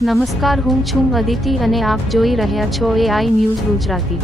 નમસ્કાર, હું છું અદિતિ અને આપ જોઈ રહ્યા છો એઆઈ ન્યૂઝ ગુજરાતી.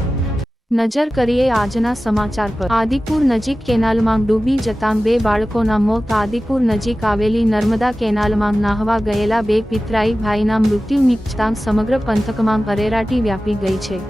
નજર કરીએ આજના સમાચાર પર. આદિપુર નજીક કેનાલમાં ડૂબી જતાં બે બાળકોના મોત. આદિપુર નજીક આવેલી નર્મદા કેનાલમાં નાહવા ગયેલા બે પિતરાઈ ભાઈના મૃત્યુ નિપજતાં સમગ્ર પંથકમાં અરેરાટી વ્યાપી ગઈ છે.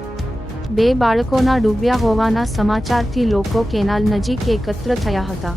બે બાળકોના ડૂબ્યા હોવાના સમાચારથી લોકો કેનાલ નજીક એકત્ર થયા હતા.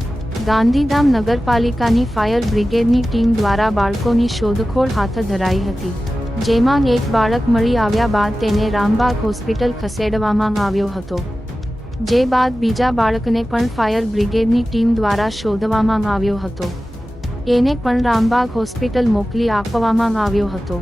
ગાંધીધામ નગરપાલિકાની ફાયર બ્રિગેડની ટીમ દ્વારા બાળકોની શોધખોળ હાથ ધરાઈ હતી, જેમાં એક બાળક મળી આવ્યા બાદ તેને રામબાગ હોસ્પિટલ ખસેડવામાં આવ્યો હતો. જે બાદ બીજા બાળકને પણ ફાયર બ્રિગેડની ટીમ દ્વારા શોધવામાં આવ્યો હતો. એને પણ રામબાગ હોસ્પિટલ મોકલી આપવામાં આવ્યો હતો.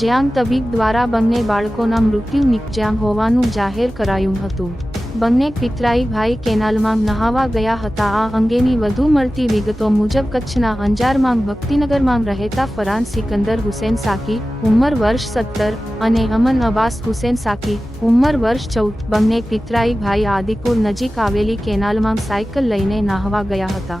જ્યાં તબીબ દ્વારા બંને બાળકોના મૃત્યુ નિપજ્યા હોવાનું જાહેર કરાયું હતું. બંને પિતરાઈ ભાઈ કેનાલમાં નહાવા ગયા હતા. આ અંગેની વધુ મળતી વિગતો મુજબ કચ્છના અંજારમાં ભક્તિનગરમાં રહેતા ફરાન સિકંદર હુસેન સાકી, ઉંમર વર્ષ સત્તર અને અમન અબાસ હુસેન સાકી, ઉંમર વર્ષ ચૌદ બંને પિતરાઈ ભાઈ આદિપુર નજીક આવેલી કેનાલમાં સાયકલ લઈને નાહવા ગયા હતા.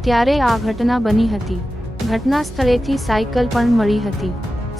ત્યારે આ ઘટના બની હતી. ઘટના સ્થળેથી સાયકલ પણ મળી હતી.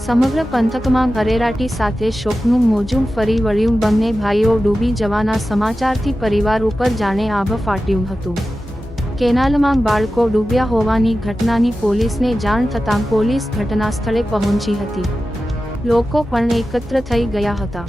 સમગ્ર પંથકમાં અરેરાટી સાથે શોકનું મોજું ફરી વળ્યું. બંને ભાઈઓ ડૂબી જવાના સમાચારથી પરિવાર ઉપર જાણે આભ ફાટ્યું હતું. કેનાલમાં બાળકો ડૂબ્યા હોવાની ઘટનાની પોલીસને જાણ થતાં પોલીસ ઘટના સ્થળે પહોંચી હતી. લોકો પણ એકત્ર થઈ ગયા હતા.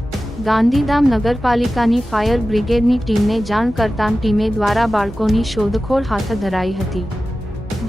ગાંધીધામ નગરપાલિકાની ફાયર બ્રિગેડની ટીમને જાણ કરતાં ટીમે દ્વારા બાળકોની શોધખોળ હાથ ધરાઈ હતી.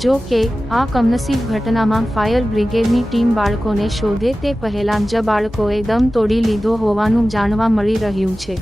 જો કે, આ કમનસીબ ઘટનામાં ફાયર બ્રિગેડની ટીમ બાળકોને શોધે તે પહેલાં જ બાળકોએ દમ તોડી લીધો હોવાનું જાણવા મળી રહ્યું છે.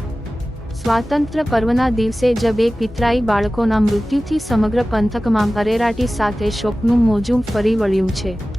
સ્વાતંત્ર્ય પર્વના દિવસે જ બે પિતરાઈ બાળકોના મૃત્યુથી સમગ્ર પંથકમાં અરેરાટી સાથે શોકનું મોજું ફરી વળ્યું છે.